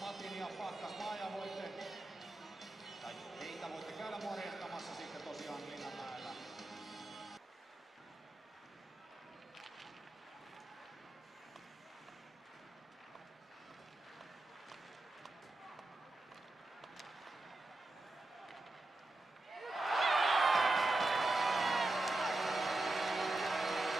Matin ja Pakkas Maija voitte,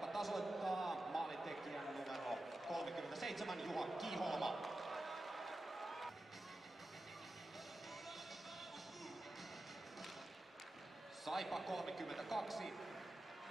Saipa tasoittaa maalintekijän numero 37 Juha Kiholma. Saipa 32.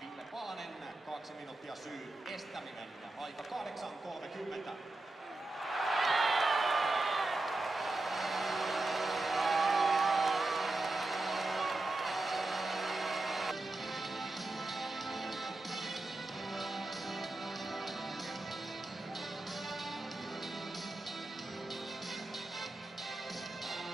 Ville Palanen, kaksi minuuttia syy estäminen aika 8.30.